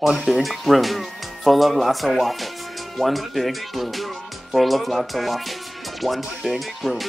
One big room full of lots of waffles. One big room full of lots of waffles. One big room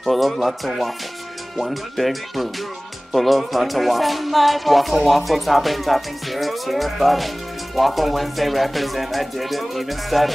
full of lots of waffles. One big room full of lots of waffles. Waffle, waffle, topping, topping, syrup, syrup, butter. Waffle Wednesday represent, I didn't even stutter.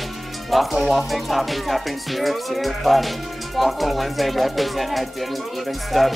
Waffle, waffle, topping, topping, syrup, syrup, butter. Waffle Wednesday represent, I didn't even stutter.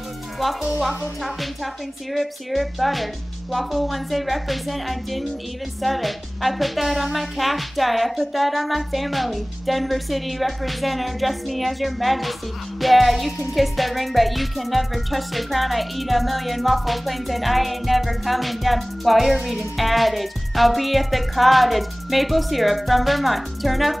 Waffle, waffle, topping, topping, syrup, syrup, butter. Waffle Wednesday represent, I didn't even stutter. I put that on my cacti, I put that on my family. Denver City representer, dress me as your majesty. Yeah, you can kiss the ring, but you can never touch the crown. I eat a million waffle planes and I ain't never coming down while you're reading adage. I'll be at the cottage, maple syrup from Vermont, turn up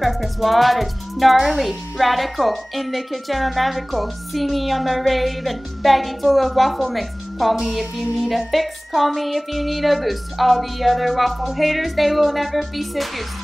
breakfast wattage. Gnarly, radical, in the kitchen I'm magical. See me on the raven, baggy full of waffle mix. Call me if you need a fix, call me if you need a boost. All the other waffle haters, they will never be seduced.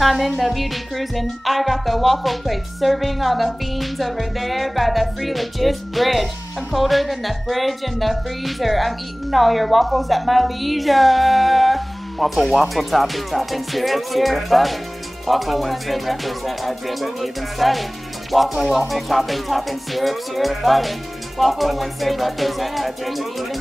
I'm in the beauty cruising, I got the waffle plates, serving all the fiends over there by the Free Legis Bridge. I'm colder than the fridge and the freezer, I'm eating all your waffles at my leisure. Waffle, waffle, topping, topping, syrup, syrup, butter. Waffle Wednesday represent, I didn't even study. Waffle, waffle, topping, topping, syrup, syrup, butter. Waffle Wednesday represent, I didn't even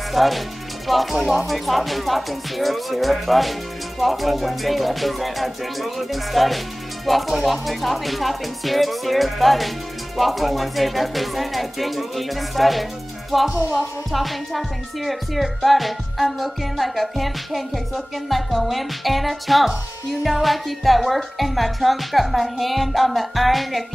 study. Waffle, waffle, topping, topping, syrup, syrup, butter. Waffle Wednesday represent, I didn't even study. Waffle, waffle, topping, topping, syrup, syrup, butter. Waffle Wednesday represent, I didn't even stutter. Waffle, waffle, topping, topping, syrup, syrup, butter. I'm looking like a pimp, pancakes looking like a wimp and a chump. You know I keep that work in my trunk, got my hand on the iron. If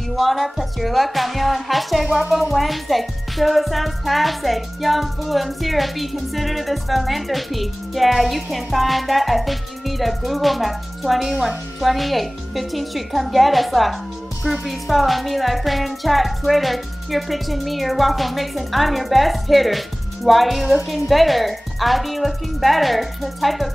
you wanna press your luck, I'm yelling hashtag Waffle Wednesday. Still it sounds passe, young, full and syrupy, consider this philanthropy. Yeah, you can find that, I think you need a Google map. 21, 28, 15th Street, come get us lah. Groupies follow me like friend chat Twitter. You're pitching me your waffle mix and I'm your best hitter. Why are you looking better? I be looking better. The type of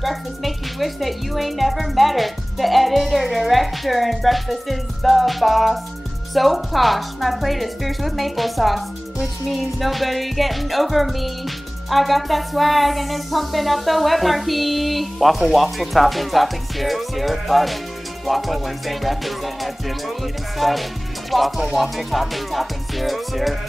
breakfast make you wish that you ain't never met her. The editor, director, and breakfast is the boss. So posh, my plate is fierce with maple sauce, which means nobody getting over me. I got that swag and it's pumping up the web marquee. Waffle, waffle, topping, topping, syrup, syrup, butter. Waffle Wednesday represent at dinner, eating stutter. Waffle, waffle, topping, topping, syrup, syrup,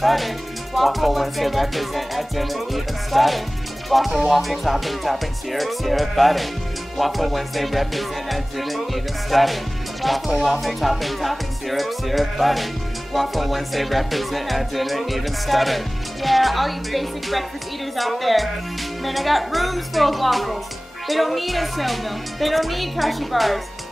butter. Waffle Wednesday represent at dinner, eating stutter. Waffle, waffle, topping, topping, syrup, syrup, butter. Waffle Wednesday represent at dinner, eating stutter. Waffle, waffle, topping, topping, syrup, syrup, butter. Waffle Wednesday represent at dinner, even stutter. Yeah, all you basic breakfast eaters out there. Man, I got rooms full of waffles. They don't need a snow. They don't need cashew bars.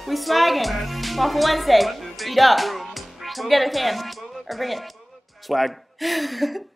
We swagging. Waffle Wednesday. Eat up. Come get a can. Or bring it. Swag.